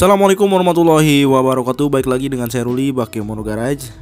Assalamualaikum warahmatullahi wabarakatuh. Baik lagi dengan saya Ruli Bakemono Garage.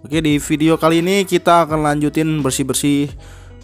Oke di video kali ini kita akan lanjutin bersih-bersih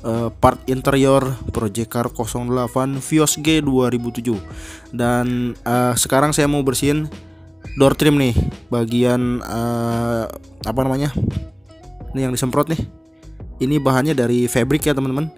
uh, part interior Project Car 08 Vios G 2007 Dan uh, sekarang saya mau bersihin door trim nih Bagian uh, apa namanya? Ini yang disemprot nih. Ini bahannya dari fabric ya teman-teman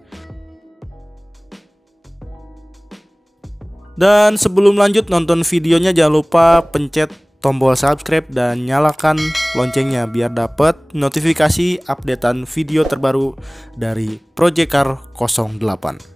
Dan sebelum lanjut nonton videonya jangan lupa pencet tombol subscribe dan nyalakan loncengnya biar dapat notifikasi updatean video terbaru dari Project Car 08.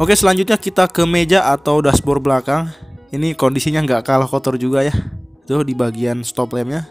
Oke selanjutnya kita ke meja atau dashboard belakang. Ini kondisinya nggak kalah kotor juga ya. Tuh di bagian stop lampnya.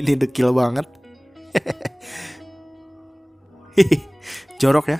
Ini dekil banget. Jorok ya.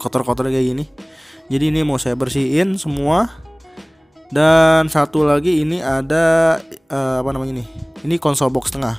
Kotor-kotor kayak gini. Jadi ini mau saya bersihin semua. Dan satu lagi ini ada uh, Apa namanya nih Ini konsol box tengah.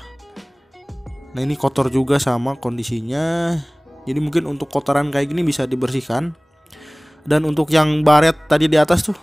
Nah ini kotor juga sama kondisinya. Jadi mungkin untuk kotoran kayak gini bisa dibersihkan dan untuk yang baret tadi di atas tuh.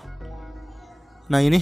Nah ini.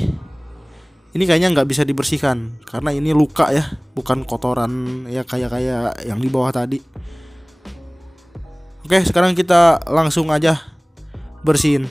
Ini kayaknya nggak bisa dibersihkan. Karena ini luka ya. Bukan kotoran ya kayak kayak yang di bawah tadi. Oke sekarang kita langsung aja bersihin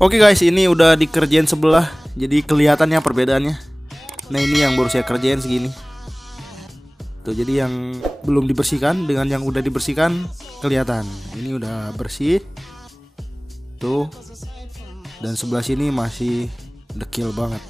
Oke guys, ini udah dikerjain sebelah, jadi kelihatannya perbedaannya. Nah ini yang baru saya kerjain segini. Tuh jadi yang belum dibersihkan dengan yang udah dibersihkan kelihatan. Ini udah bersih. Tuh. Dan sebelah sini masih dekil banget.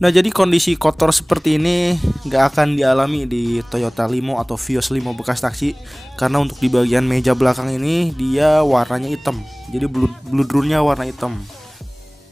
Nah jadi kondisi kotor seperti ini nggak akan dialami di Toyota Limo atau Vios Limo bekas taksi karena untuk di bagian meja belakang ini dia warnanya hitam. Jadi bludrunnya warna hitam.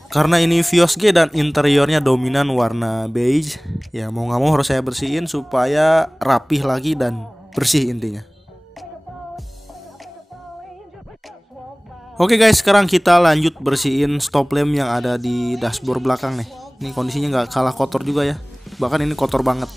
Karena ini Vios G dan interiornya dominan warna beige ya mau nggak mau harus saya bersihin supaya rapih lagi dan bersih intinya. Oke guys sekarang kita lanjut bersihin stop lamp yang ada di dashboard belakang nih ini kondisinya nggak kalah kotor juga ya. Bahkan ini kotor banget.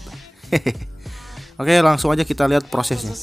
Oke langsung aja kita lihat prosesnya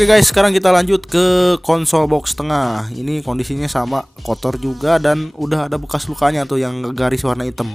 Oke guys, sekarang kita lanjut ke konsol box tengah. Ini kondisinya sama, kotor juga dan udah ada bekas lukanya tuh yang garis warna hitam.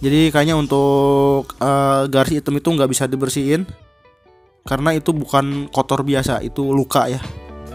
Jadi kayaknya untuk uh, garis hitam itu nggak bisa dibersihin karena itu bukan kotor biasa, itu luka ya,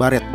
baret.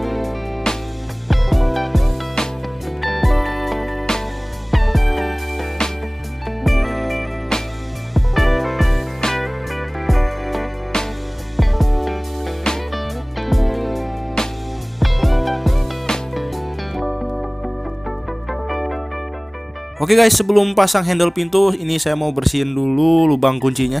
Oke guys, sebelum pasang handle pintu, ini saya mau bersihin dulu lubang kuncinya.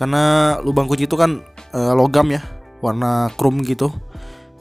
Karena lubang kunci itu kan e, logam ya, warna chrome gitu.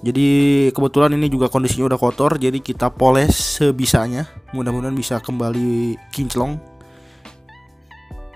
Jadi kebetulan ini juga kondisinya udah kotor, jadi kita poles sebisanya. Mudah-mudahan bisa kembali kinclong.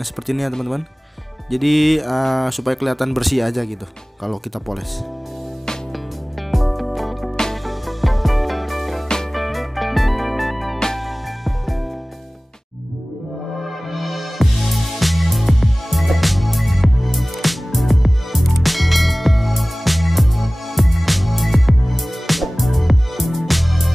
Nah seperti ini ya teman-teman. Jadi uh, supaya kelihatan bersih aja gitu kalau kita poles.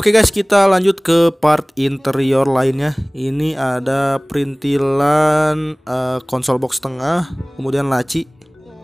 Oke guys, kita lanjut ke part interior lainnya. Ini ada perintilan uh, konsol box tengah, kemudian laci,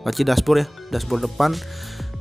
laci dashboard ya, dashboard depan.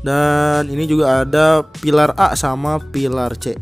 Dan ini juga ada pilar A sama pilar C.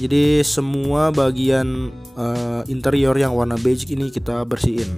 Jadi semua bagian uh, interior yang warna beige ini kita bersihin.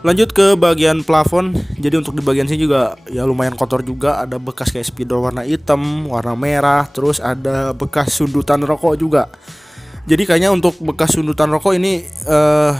Lanjut ke bagian plafon. Jadi untuk di bagian sini juga ya lumayan kotor juga. Ada bekas kayak spidol warna hitam, warna merah, terus ada bekas sundutan rokok juga. Jadi kayaknya untuk bekas sundutan rokok ini uh,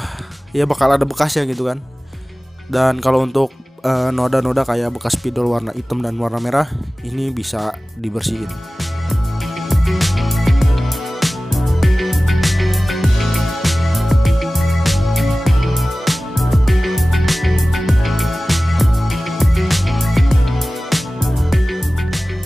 ya bakal ada bekasnya gitu kan. Dan kalau untuk eh, noda-noda uh, kayak bekas spidol warna hitam dan warna merah ini bisa dibersihin.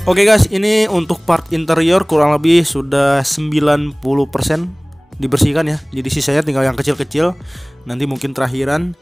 Oke okay guys, ini untuk part interior kurang lebih sudah 90% dibersihkan ya. Jadi sisanya tinggal yang kecil-kecil. Nanti mungkin terakhiran.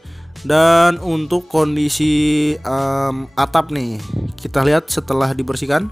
Dan untuk kondisi um, atap nih, kita lihat setelah dibersihkan.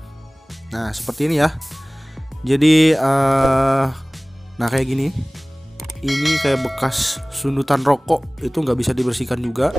Nah, seperti ini ya. Jadi uh, nah kayak gini. Ini kayak bekas sundutan rokok itu nggak bisa dibersihkan juga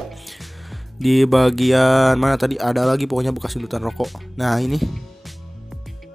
di bagian mana tadi ada lagi pokoknya bekas sundutan rokok. Nah, ini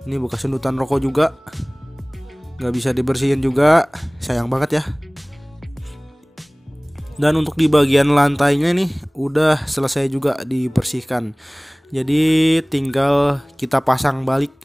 ini bekas sundutan rokok juga. Nggak bisa dibersihin juga. Sayang banget ya. Dan untuk di bagian lantainya nih udah selesai juga dibersihkan. Jadi tinggal kita pasang balik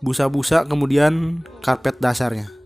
busa-busa kemudian karpet dasarnya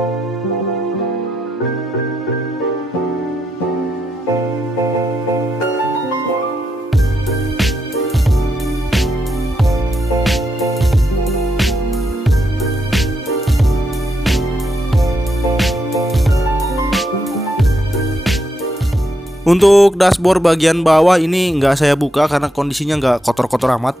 Untuk dashboard bagian bawah ini nggak saya buka karena kondisinya nggak kotor-kotor amat.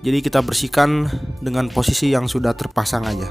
Jadi kita bersihkan dengan posisi yang sudah terpasang aja.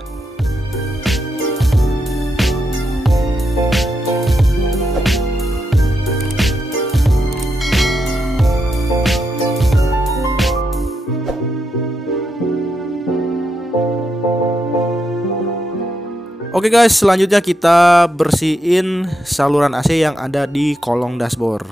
Oke guys, selanjutnya kita bersihin saluran AC yang ada di kolong dashboard.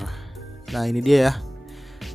Nah, ini dia ya.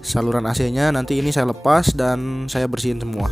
Saluran AC-nya nanti ini saya lepas dan saya bersihin semua.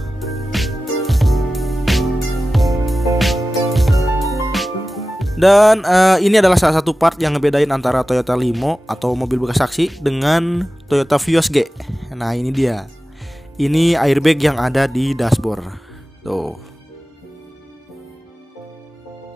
Dan uh, ini adalah salah satu part yang ngebedain antara Toyota Limo atau mobil bekas saksi dengan Toyota Vios G. Nah, ini dia. Ini airbag yang ada di dashboard. Tuh.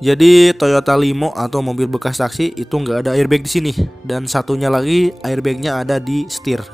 Jadi Toyota Limo atau mobil bekas taksi itu nggak ada airbag di sini dan satunya lagi airbagnya ada di setir.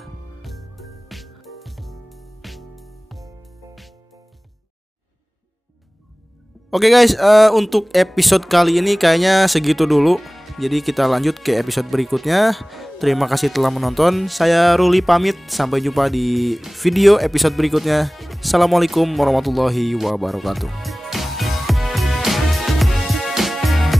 Oke guys, uh, untuk episode kali ini kayaknya segitu dulu. Jadi kita lanjut ke episode berikutnya. Terima kasih telah menonton. Saya Ruli pamit. Sampai jumpa di video episode berikutnya. Assalamualaikum warahmatullahi wabarakatuh.